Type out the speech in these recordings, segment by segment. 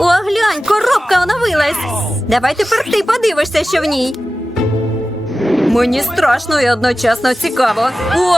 О, глянь, коробка оновилась. Давай тепер ти подивишся, що в ній. Мені страшно і одночасно цікаво. О!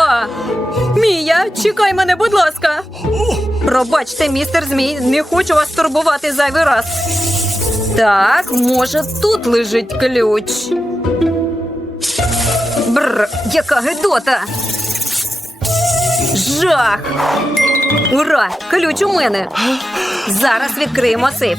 Мія, чекай мене, будь ласка. Пробачте, містер Змій, не хочу вас турбувати зайвий раз. Так, може, тут лежить ключ. Бррр, яка гидота. Жах. Ура! Ключ у мене. Зараз відкриємо сейф.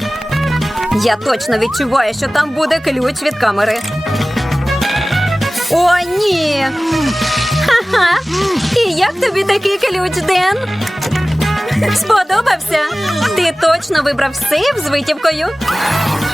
Я точно відчуваю, що там буде ключ від камери. О, ні. Ха-ха. І як тобі такий ключ, Ден? Сподобався? Ти точно вибрав сейф з витівкою?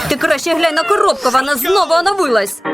Ти краще глянь на коробку, вона знову оновилась.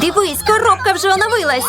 Дивись, коробка вже оновилась.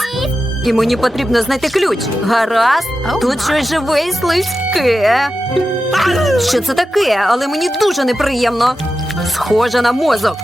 І мені потрібно знайти ключ. Гаразд, тут щось живе і слизьке. Що це таке? Але мені дуже неприємно. Схоже на мозок.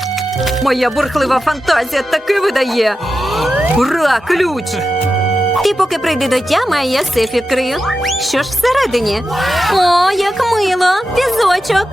Моя бурхлива фантазія таки видає. Ура, ключ! Ти поки прийди до тями, а я сейф відкрию. Що ж всередині? О, як мило! Пізочок.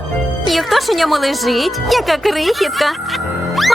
І хто ж у ньому лежить? Яка крихітка.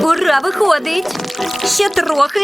Ура, виходить. Ще трохи.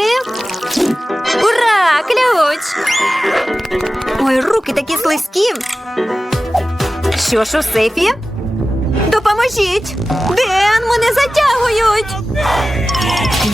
Ура! Ключ! Ой, руки такі слизькі. Що ж у сейфі? Допоможіть! Ден, мене затягують!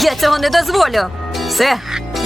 Я цього не дозволю. Все,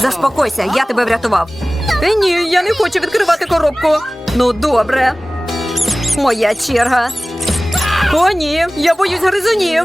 заспокойся, я тебе врятував. Е, ні, я не хочу відкривати коробку. Ну, добре. Моя черга. О, ні, я боюсь гризунів.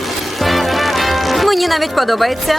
Мені навіть подобається.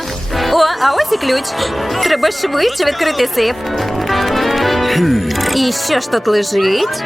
О, а ось і ключ. Треба швидше відкрити сейф. І що ж тут лежить?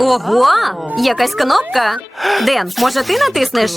Ого, якась кнопка. Ден, може ти натиснеш?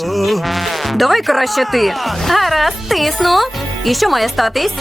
Давай краще ти. Гаразд, тисну. І що має статись?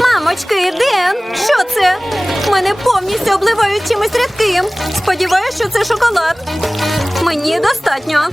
Мамочки, Ден, що це? Мене повністю обливають чимось рідким. Сподіваюсь, що це шоколад. Мені достатньо.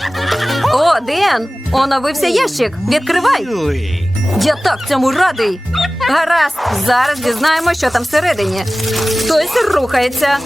О, Ден, оновився ящик. Відкривай. Я так цьому радий. Гаразд, зараз дізнаємо, що там всередині. Хтось рухається.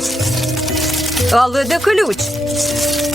Але де ключ?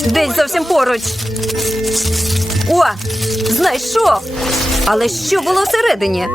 Десь зовсім поруч. О, знайшов. Але що було всередині?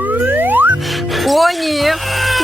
О, ні.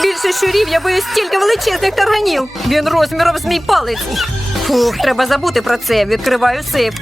Більше щурів я боюсь стільки величезних тарганів. Він розміром з мій палець. Фух, треба забути про це. Відкриваю сейф.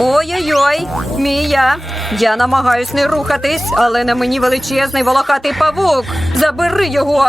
Ой-ой-ой, Мія. Я намагаюсь не рухатись, але на мені величезний волохатий павук. Забери його.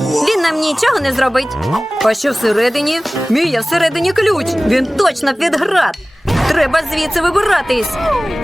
Він нам нічого не зробить. А що всередині? Мія, всередині ключ. Він точно під град. Треба звідси вибиратись.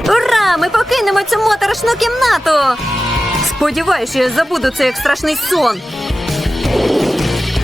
Ура! Ми покинемо цю моторошну кімнату. Сподіваюся, що я забуду це як страшний сон.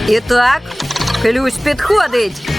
І так, ключ підходить.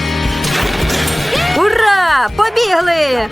Ура! Побігли!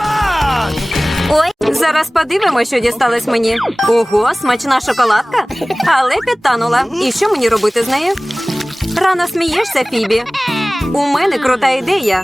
Ой, зараз подивимося, що дісталось мені. Ого, смачна шоколадка, але підтанула. І що мені робити з нею? Рано смієшся, Фібі. У мене крута ідея.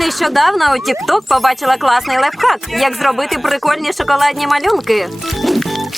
Нещодавно у TikTok побачила класний лайфхак, як зробити прикольні шоколадні малюнки.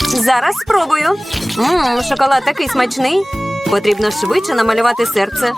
Зараз спробую. Мм, шоколад такий смачний. Потрібно швидше намалювати серце.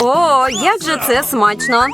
О, як же це смачно!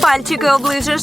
Пальчики оближеш.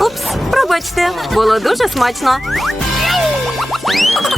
Упс, пробачте, було дуже смачно.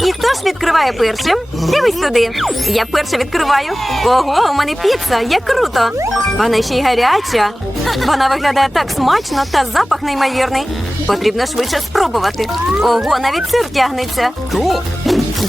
І хто ж відкриває першим? Дивись туди. Я перше відкриваю. Ого, у мене піца, як круто. Вона ще й гаряча. Вона виглядає так смачно та запах неймовірний. Потрібно швидше спробувати. Ого, навіть сир тягнеться.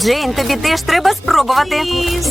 Джейн, тобі теж треба спробувати.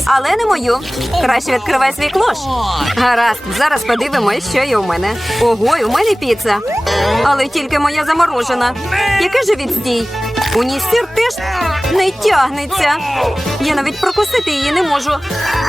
Але не мою. Краще відкривай свій клош. Гаразд, зараз подивимось, що є у мене. Ого, і у мене піца. Але тільки моя заморожена. Який же відстій? У ній сир теж не тягнеться. Я навіть прокусити її не можу.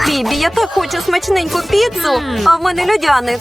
Фібі, я так хочу смачненьку піцу, а в мене льодяник.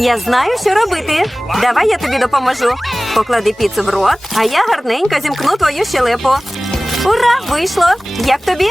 Я знаю, що робити. Давай я тобі допоможу. Поклади піцу в рот, а я гарненько зімкну твою щелепу. Ура! Вийшло! Як тобі?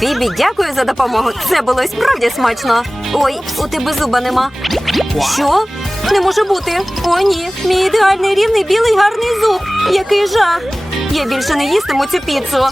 Фібі, дякую за допомогу. Це було справді смачно. Ой, у тебе зуба нема. Що? Не може бути. О, ні. Мій ідеальний рівний білий гарний зуб. Який жах. Я більше не їстиму цю піцу.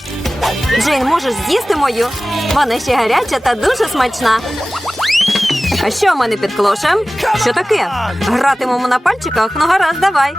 Джейн, можеш з'їсти мою? Вона ще гаряча та дуже смачна. А що в мене під клошем? Що таке? Гратимемо на пальчиках? Ну гаразд, давай.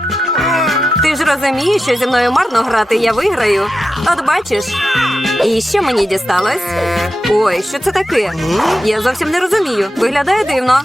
Ти ж розумієш, що зі мною марно грати, я виграю. От бачиш. І що мені дісталось? Ой, що це таке? Я зовсім не розумію. Виглядає дивно.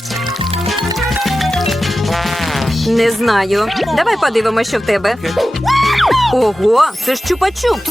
Не знаю. Давай подивимося, що в тебе. Ого, це ж чупа-чупс.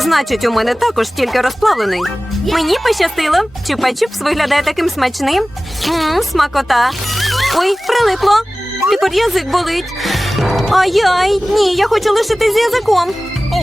Значить, у мене також тільки розплавлений. Мені пощастило. Чупа-чупс виглядає таким смачним. Мм, смакота. Ой, прилипло. Тепер язик болить. Ай-яй, ні, я хочу лишити з язиком.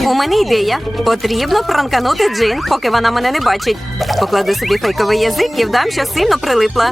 У мене ідея. Потрібно пранканути Джин, поки вона мене не бачить. Покладу собі фейковий язик і вдам, що сильно прилипла.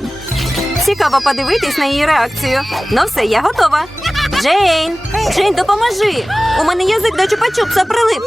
Цікаво подивитись на її реакцію. Ну все, я готова. Джейн! Джейн, допоможи! У мене язик до чупа-чупса прилип.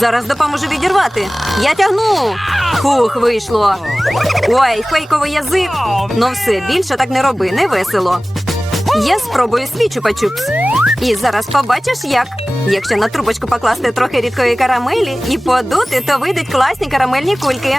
Зараз допоможу відірвати. Я тягну. Фух, вийшло. Ой, фейковий язик. Ну все, більше так не роби, не весело. Я спробую свій чупа-чупс. І зараз побачиш, як. Якщо на трубочку покласти трохи рідкої карамелі і подути, то вийдуть класні карамельні кульки.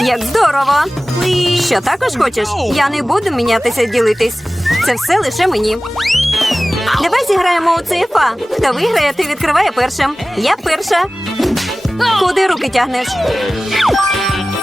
Як здорово! Що також хочеш? Я не буду мінятися ділитись. Це все лише мені. Давай зіграємо у цифа. Хто виграє, ти відкриває першим. Я перша. Куди руки тягнеш?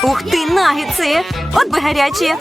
Ух ти, нагетси! От би гарячі.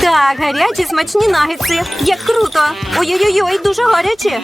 Так, гарячі смачні нагетси. Як круто! Ой-ой-ой, дуже гарячі.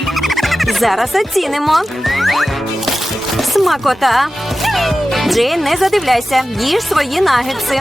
Зараз оцінимо. Смакота. Джейн, не задивляйся, їж свої нагетси.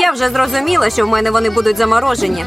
Я вже зрозуміла, що в мене вони будуть заморожені.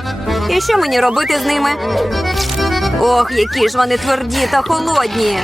І що мені робити з ними? Ох, які ж вони тверді та холодні.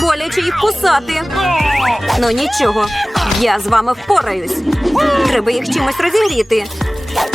Боляче їх кусати. Ну нічого, я з вами впораюсь. Треба їх чимось розігріти.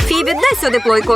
Фібі, дай сюди плойку.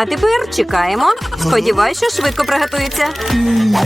А тепер чекаємо. Сподіваюсь, що швидко приготується.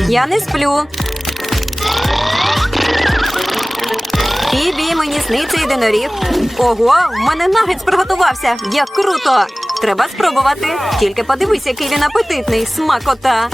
Я не сплю. Фібі, мені сниться єдиноріг. Ого, в мене нагетс приготувався. Як круто! Треба спробувати. Тільки подивись, який він апетитний. Смакота.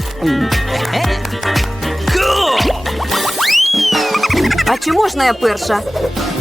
А чи можна я перша?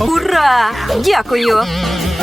Ура! Дякую!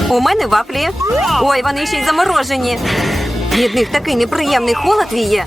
У мене вафлі. Ой, вони ще й заморожені. Від них такий неприємний холод віє.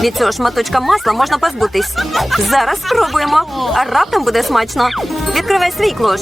Від цього шматочка масла можна позбутись. Зараз спробуємо, а раптом буде смачно. Відкривай свій клош.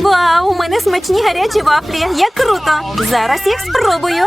Вау, у мене смачні гарячі вафлі. Як круто! Зараз їх спробую.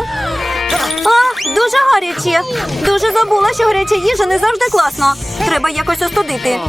А, дуже гарячі. Дуже забула, що гаряча їжа не завжди класно. Треба якось остудити.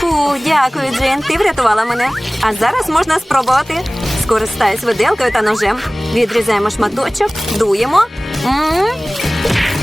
Фу, дякую, Джин. Ти врятувала мене. А зараз можна спробувати. Скористаюсь виделкою та ножем. Відрізаємо шматочок, дуємо.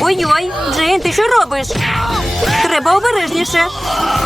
Ой-ой, Джейн, ти що робиш? Треба обережніше.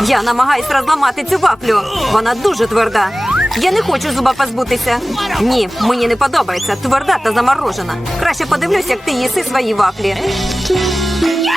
Я намагаюсь розламати цю вафлю. Вона дуже тверда. Я не хочу зуба позбутися. Ні, мені не подобається. Тверда та заморожена. Краще подивлюсь, як ти їси свої вафлі.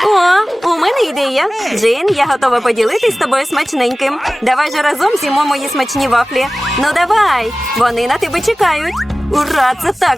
О, у мене ідея. Джин, я готова поділитись з тобою смачненьким. Давай же разом з'їмо мої смачні вафлі. Ну давай, вони на тебе чекають. Ура, це так.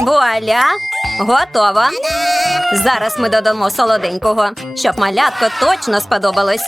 Вуаля! Готово. Зараз ми додамо солоденького, щоб малятко точно сподобалось.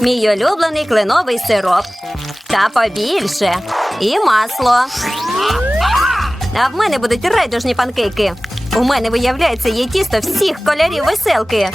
Мій улюблений кленовий сироп. Та побільше. І масло. А в мене будуть райдужні панкейки. У мене, виявляється, є тісто всіх кольорів веселки.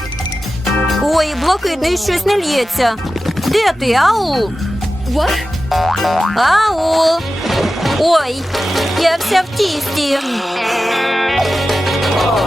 Ой, блакитний щось не лється. Де ти, ау? Ау! Ой, я вся в тісті.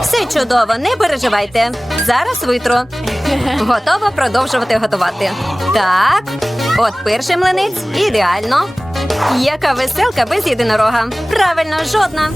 Все чудово, не переживайте. Зараз витру. Готова продовжувати готувати. Так, от перший млинець ідеально. Яка веселка без єдинорога. Правильно, жодна.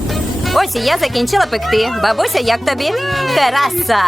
Ось і я закінчила пекти. Бабуся, як тобі? Краса.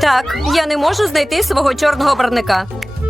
Так, я не можу знайти свого чорного барника.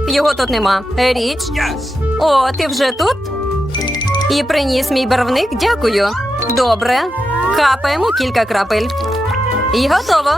Його тут нема. Річ. О, ти вже тут? І приніс мій барвник, дякую. Добре. Капаємо кілька крапель. І готово.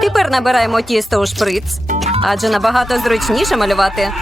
Тепер набираємо тісто у шприц, адже набагато зручніше малювати.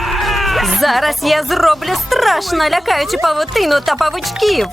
Зараз я зроблю страшно лякаючу павутину та павучків.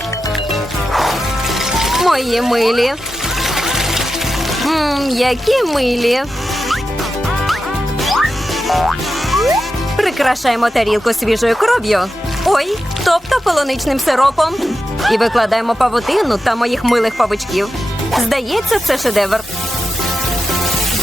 Мої милі. Мм, які милі. Прикрашаємо тарілку свіжою кров'ю. Ой, тобто полуничним сиропом. І викладаємо павутину та моїх милих павучків. Здається, це шедевр.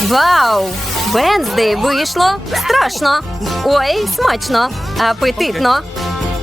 Вау! Венздей вийшло страшно. Ой, смачно, апетитно.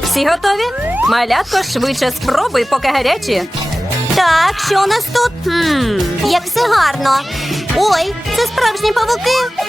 Всі готові? Малятко, швидше спробуй, поки гарячі. Так, що у нас тут? Хм, як все гарно. Ой, це справжні павуки.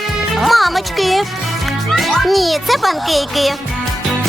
Мамочки. Ні, це панкейки.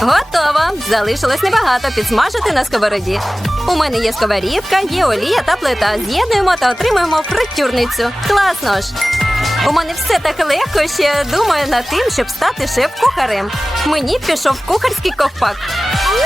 Готово! Залишилось небагато підсмажити на сковороді. У мене є сковорідка, є олія та плита. З'єднуємо та отримуємо фритюрницю. Класно ж! У мене все так легко, ще думаю над тим, щоб стати шеф-кухарем. Мені пішов кухарський ковпак.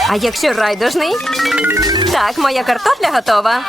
А якщо райдужний? Так, моя картопля готова.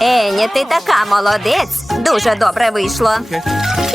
Ені, ти така молодець. Дуже добре вийшло.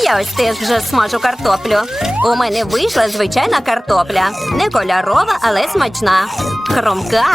Я ось теж вже смажу картоплю. У мене вийшла звичайна картопля. Не кольорова, але смачна. Хромка.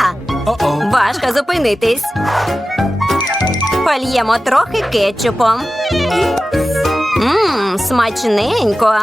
Важко зупинитись. Польємо трохи кетчупом. Мм, смачненько.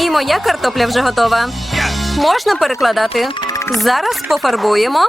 І моя картопля вже готова. Можна перекладати. Зараз пофарбуємо.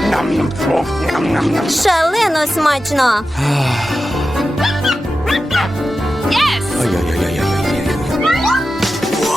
Шалено смачно.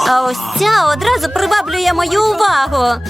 А ось ця одразу приваблює мою увагу.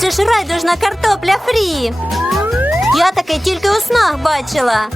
Це ж райдужна картопля фрі. Я таке тільки у снах бачила.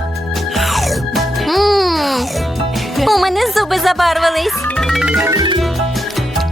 Мм, у мене зуби забарвились.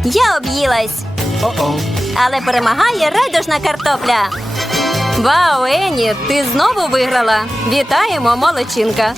Я об'їлась, але перемагає райдужна картопля. Вау, Ені, ти знову виграла. Вітаємо, молодчинка.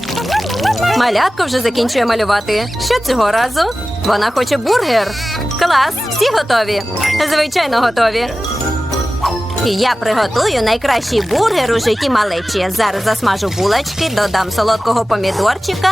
Малятко вже закінчує малювати. Що цього разу? Вона хоче бургер. Клас, всі готові? Звичайно, готові. Я приготую найкращий бургер у житті малечі. Зараз засмажу булочки, додам солодкого помідорчика,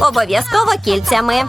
обов'язково кільцями.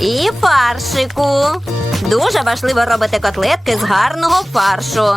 І фаршику. Дуже важливо робити котлетки з гарного фаршу.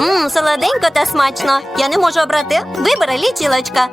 Мм, солоденько та смачно. Я не можу обрати. Вибери лічилочка.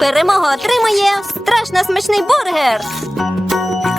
Перемогу отримує страшно смачний бургер.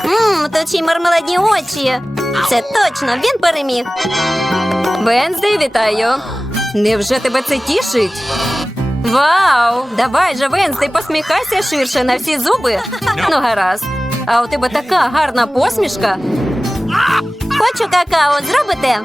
Мм, тут ще й мармеладні очі. Це точно, він переміг. Венздей, вітаю. Невже тебе це тішить? Вау! Давай же, Венздей, посміхайся ширше на всі зуби. Ну, гаразд. А у тебе така гарна посмішка. Хочу какао, зробите?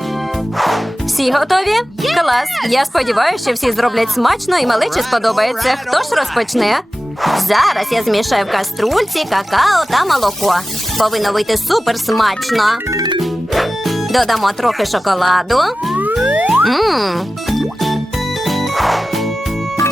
Всі готові? Клас. Я сподіваюся, що всі зроблять смачно і малечі сподобається. Хто ж розпочне? Зараз я змішаю в каструльці какао та молоко. Повинно вийти супер смачно. Додамо трохи шоколаду. Мм.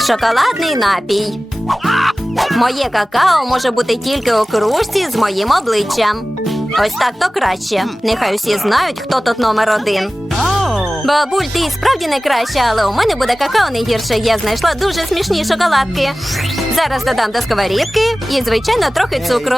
Шоколадний напій. Моє какао може бути тільки у кружці з моїм обличчям. Ось так то краще. Нехай усі знають, хто тут номер один. Бабуль, ти справді найкраща, але у мене буде какао не гірше. Я знайшла дуже смішні шоколадки. Зараз додам до сковорідки і, звичайно, трохи цукру.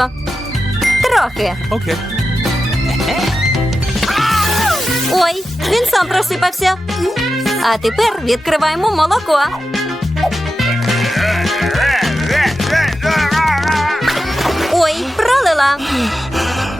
Трохи. Ой, він сам просипався. А тепер відкриваємо молоко. Ой, пролила.